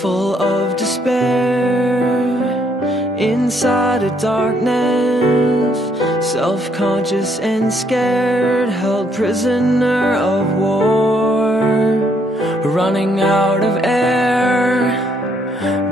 full of despair. Inside a darkness self-conscious and scared held prisoner of war. Running out of air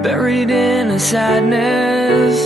buried in a sadness.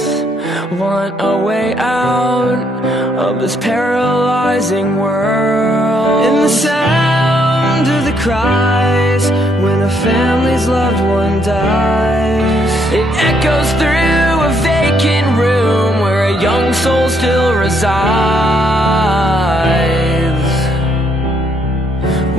Want a way out of this paralyzing world. In the sound of the cries when a dies it echoes through a vacant room where a young soul still resides.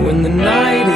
When the night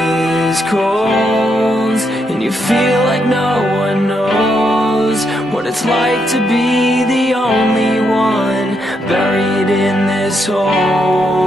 is cold and you feel like no one knows what it's like to be the only one buried in this hole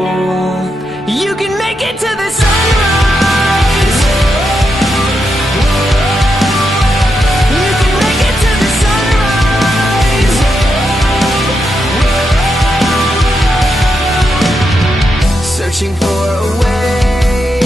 for a way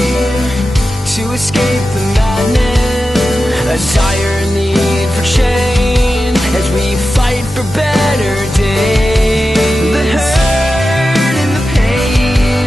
to escape the madness, a dire need for change as we fight for better days. The hurt and the pain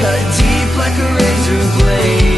cut deep like a razor blade.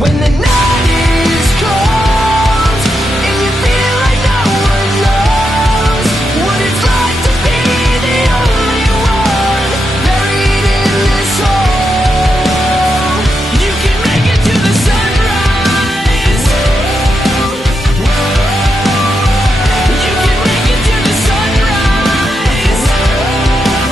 When the night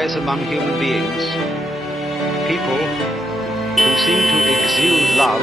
arise among human beings people who seem to exude love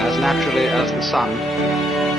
as naturally as the sun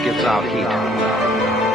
gives out heat.